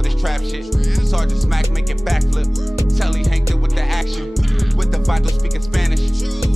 for this trap shit. Sergeant Smack make it backflip. Telly Hank it with the action. With the vital speaking Spanish.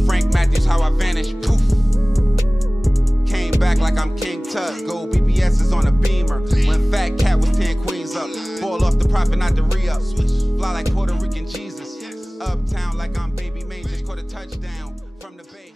Frank Matthews, how I vanish. Poof. Came back like I'm King Tut. Gold BBS is on a beamer. When Fat Cat was 10 queens up. Ball off the profit, not the re up. Fly like Puerto Rican Jesus. Uptown like I'm Baby May. Just caught a touchdown from the bay.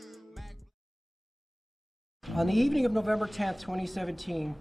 On the evening of November 10th, 2017,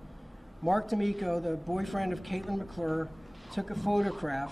Mark D'Amico, the boyfriend of Katelyn McClure, took a photograph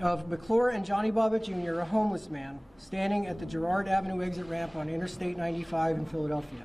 of McClure and Johnny Bobbitt Jr., a homeless man, standing at the Girard Avenue exit ramp on Interstate 95 in Philadelphia.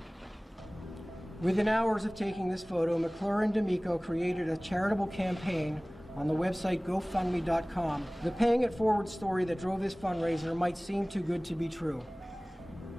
Within hours of taking this photo, McClure and D'Amico created a charitable campaign on the website GoFundMe.com. The paying it forward story that drove this fundraiser might seem too good to be true.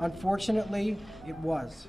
Unfortunately, it was.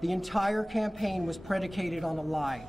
The entire campaign was predicated on a lie.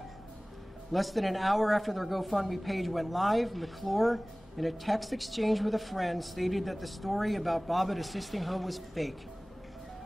Less than an hour after their GoFundMe page went live, McClure, in a text exchange with a friend, stated that the story about Bobbitt assisting her was fake.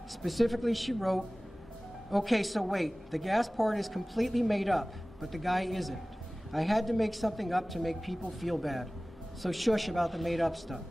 Specifically, she wrote, Okay, so wait, the gas part is completely made up, but the guy isn't. I had to make something up to make people feel bad. So shush about the made up stuff.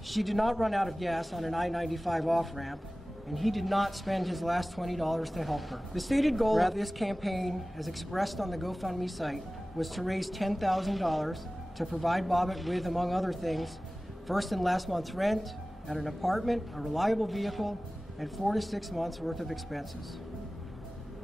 She did not run out of gas on an I 95 off ramp, and he did not spend his last $20 to help her. The stated goal of this campaign, as expressed on the GoFundMe site, was to raise $10,000 to provide Bobbitt with, among other things, first and last month's rent at an apartment, a reliable vehicle, and four to six months worth of expenses.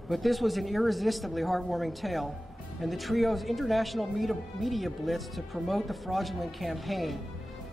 But this was an irresistibly heartwarming tale, and the trio's international media, media blitz to promote the fraudulent campaign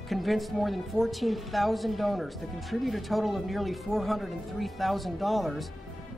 convinced more than 14,000 donors to contribute a total of nearly $403,000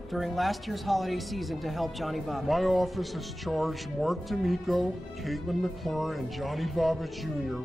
during last year's holiday season to help Johnny Bobbitt. My office has charged Mark D'Amico, Katelyn McClure, and Johnny Bobbitt Jr.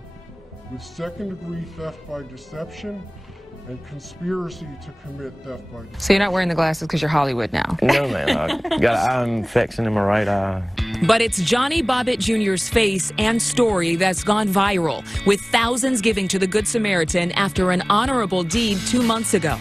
with second degree theft by deception and conspiracy to commit theft by deception. So you're not wearing the glasses because you're Hollywood now? No, man. I got an eye infection in my right eye. But it's Johnny Bobbitt Jr.'s face and story that's gone viral, with thousands giving to the Good Samaritan after an honorable deed two months ago.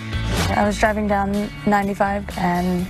I was driving down 95 and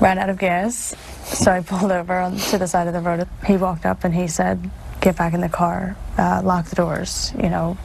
ran out of gas, so I pulled over to the side of the road. He walked up and he said, "Get back in the car, uh, lock the doors. You know,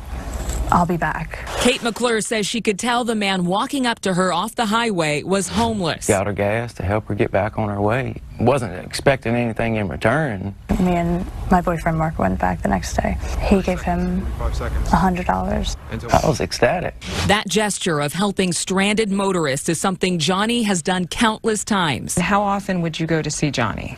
I'll be back." Kate McClure says she could tell the man walking up to her off the highway was homeless. Got her gas to help her get back on her way. Wasn't expecting anything in return. Me and my boyfriend Mark went back the next day. He gave him a hundred dollars. I was ecstatic. That gesture of helping stranded motorists is something Johnny has done countless times. How often would you go to see Johnny?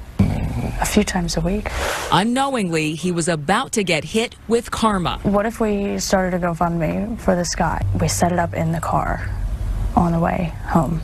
A few times a week. Unknowingly, he was about to get hit with karma. What if we started a GoFundMe for this guy? We set it up in the car on the way home.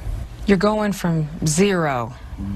You're going from zero,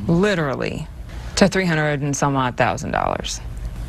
literally, to 300 and some odd thousand dollars.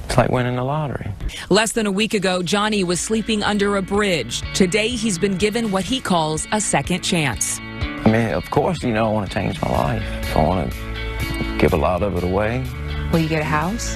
It's like winning the lottery. Less than a week ago, Johnny was sleeping under a bridge. Today, he's been given what he calls a second chance. I mean, of course, you know, I want to change my life. I want to give a lot of it away. Will you get a house?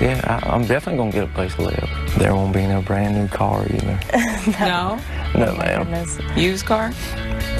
Yeah, I, I'm definitely going to get a place to live. There won't be no brand new car either. No. No, oh ma'am. Goodness. Used car?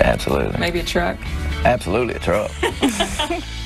Absolutely. Maybe a truck? Absolutely a truck.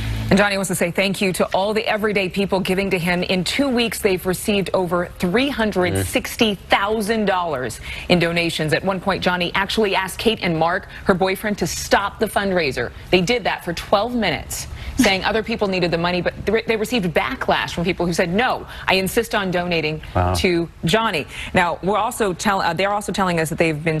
And Johnny wants to say thank you to all the everyday people giving to him. In two weeks, they've received over $360,000 in donations. At one point, Johnny actually asked Kate and Mark, her boyfriend, to stop the fundraiser. They did that for 12 minutes, saying other people needed the money, but they received backlash from people who said, no, I insist on donating Wow. to Johnny. Now, we're also tell, uh, they're also telling us that they've been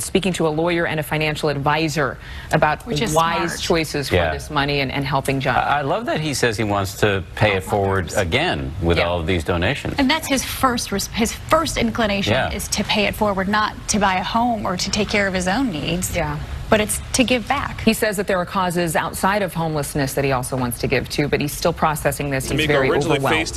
speaking to a lawyer and a financial advisor about Which is wise smart. choices for Yeah. this money and, and helping Johnny. I love that he says he wants to pay it forward again with all of these donations. And that's his first his first inclination Yeah. is to pay it forward, not to buy a home or to take care of his own needs. Yeah. But it's to give back. He says that there are causes outside of homelessness that he also wants to give to, but he's still processing this. He's D'Amico very originally overwhelmed. faced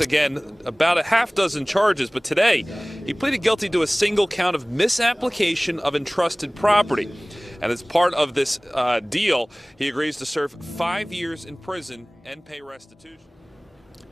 again about a half dozen charges, but today he pleaded guilty to a single count of misapplication of entrusted property. And as part of this uh, deal, he agrees to serve five years in prison and pay restitution.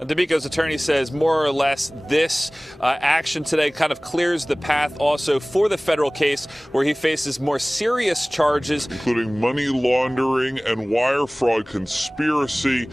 And D'Amico's attorney says more or less this uh, action today kind of clears the path also for the federal case where he faces more serious charges including money laundering and wire fraud conspiracy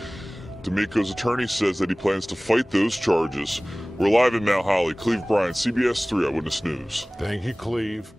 D'Amico's attorney says that he plans to fight those charges. We're live in Mount Holly. Cleve Bryan, CBS 3 Eyewitness News. Thank you, Cleve.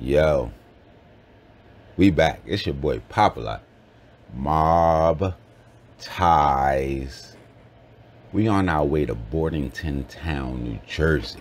Yo, we back. It's your boy Pop-A-Lot. Mob ties. We on our way to Boardington Town, New Jersey.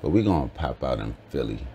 But we gonna pop out in Philly.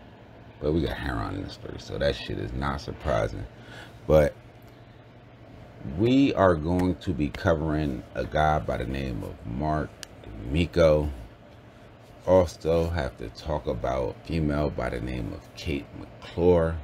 But we got Heron in the story, so that shit is not surprising. But we are going to be covering a guy by the name of Mark D'Amico. Also have to talk about a female by the name of Kate McClure.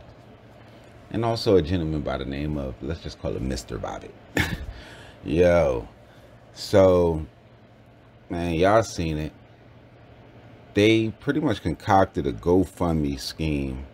And also a gentleman by the name of, let's just call him Mr. Bobby. Yo. So, man, y'all seen it. They pretty much concocted a GoFundMe scheme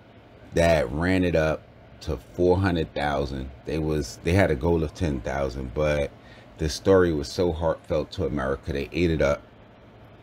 that ran it up to 400,000. They was they had a goal of 10,000, but the story was so heartfelt to America, they ate it up.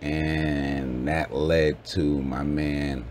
And that led to my man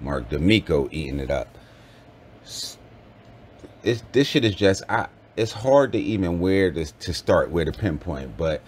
Mark D'Amico eating it up. It's, this shit is just I it's hard to even where to, to start where to pinpoint, but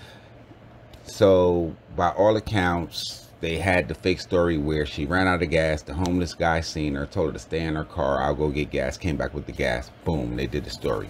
so by all accounts they had the fake story where she ran out of gas. The homeless guy seen her, told her to stay in her car. I'll go get gas. Came back with the gas. Boom, they did the story.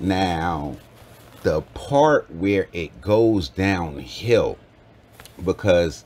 Now, the part where it goes downhill, because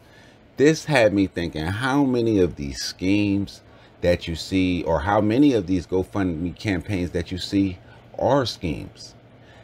this had me thinking how many of these schemes that you see, or how many of these GoFundMe campaigns that you see are schemes.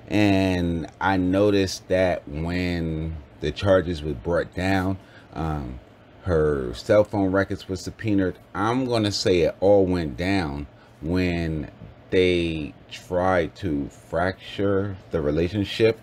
And I noticed that when the charges were brought down, um, her cell phone records were subpoenaed. I'm going to say it all went down when they tried to fracture the relationship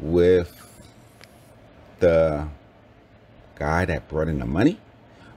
with the guy that brought in the money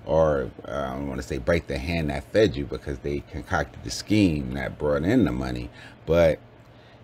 or uh, I don't want to say break the hand that fed you because they concocted the scheme that brought in the money. But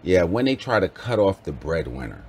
yeah, when they try to cut off the breadwinner.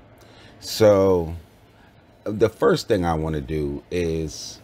So the first thing I want to do is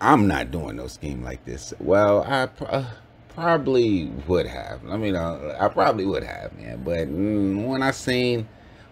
I'm not doing no scheme like this. Well, I uh, probably would have. I mean, uh, I probably would have, man. But mm, when I seen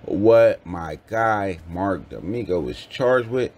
what my guy Mark D'Amico was charged with,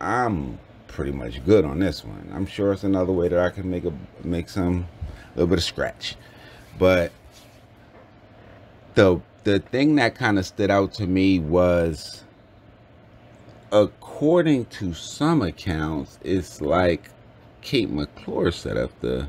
I'm pretty much good on this one. I'm sure it's another way that I can make a make some a little bit of scratch. But the the thing that kind of stood out to me was according to some accounts, it's like Kate McClure set up the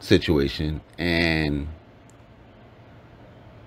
situation and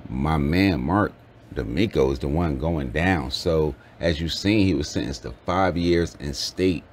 my man Mark D'Amico is the one going down. So as you've seen, he was sentenced to five years in state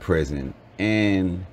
prison. And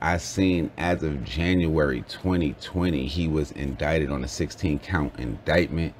I seen as of January 2020, he was indicted on a 16 count indictment,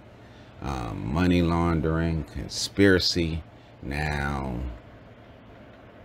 um, money laundering, conspiracy, now,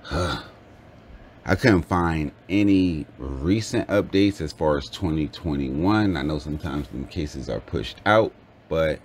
huh, I couldn't find any recent updates as far as 2021. I know sometimes when cases are pushed out, but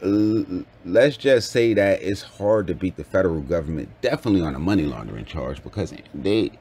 let's just say that it's hard to beat the federal government definitely on a money laundering charge because they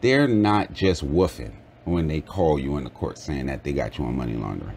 they're not just woofing when they call you in the court saying that they got you on money laundering.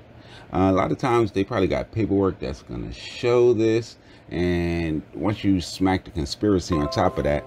Uh, a lot of times they probably got paperwork that's going to show this and once you smack the conspiracy on top of that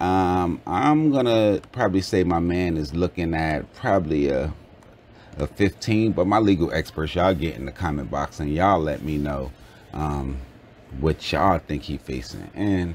um, i'm gonna probably say my man is looking at probably a a 15 but my legal experts y'all get in the comment box and y'all let me know um, what y'all think he facing and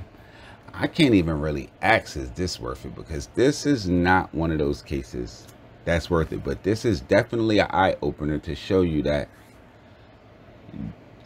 i can't even really ask is this worth it because this is not one of those cases that's worth it but this is definitely an eye-opener to show you that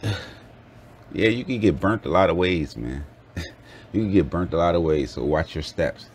yeah, you can get burnt a lot of ways, man. you can get burnt a lot of ways, so watch your steps.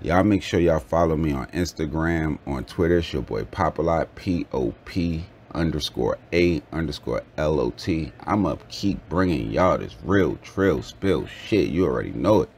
Y'all make sure y'all follow me on Instagram, on Twitter. It's your boy Pop-A-Lot, P-O-P underscore A underscore L-O-T. I'm up, keep bringing y'all this real, trill, spill shit. You already know it.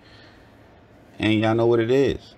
And y'all know what it is.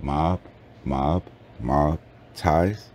Mob, mob, mob, ties.